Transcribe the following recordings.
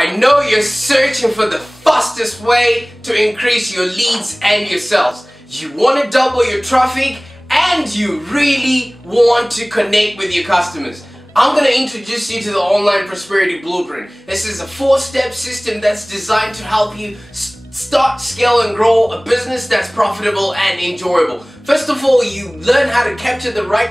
I know you're searching for the fastest way to increase your leads and your sales. You want to double your traffic and you really want to connect with your customers. I'm going to introduce you to the Online Prosperity Blueprint. This is a four-step system that's designed to help you start, scale and grow a business that's profitable and enjoyable. First of all, you learn how to capture the right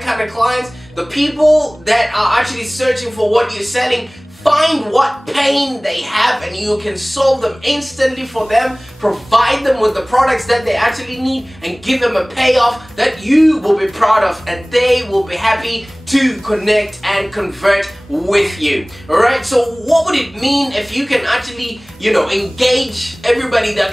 kind of clients, the people that are actually searching for what you're selling Find what pain they have and you can solve them instantly for them. Provide them with the products that they actually need and give them a payoff that you will be proud of and they will be happy to connect and convert with you. Alright, so what would it mean if you can actually, you know, engage everybody that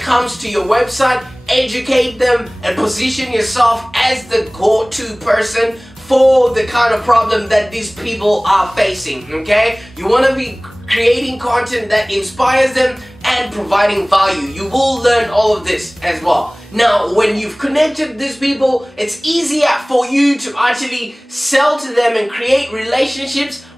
comes to your website, educate them and position yourself as the go-to person for the kind of problem that these people are facing, okay? You want to be creating content that inspires them and providing value. You will learn all of this as well. Now, when you've connected these people, it's easier for you to actually sell to them and create relationships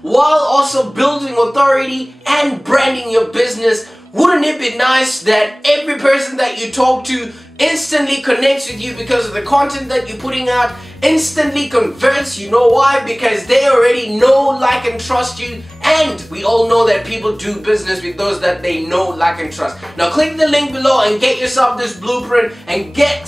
while also building authority and branding your business. Wouldn't it be nice that every person that you talk to instantly connects with you because of the content that you're putting out instantly converts. You know why? Because they already know, like, and trust you. And we all know that people do business with those that they know, like, and trust. Now, click the link below and get yourself this blueprint and get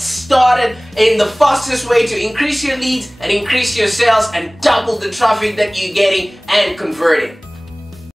started in the fastest way to increase your leads and increase your sales and double the traffic that you're getting and converting.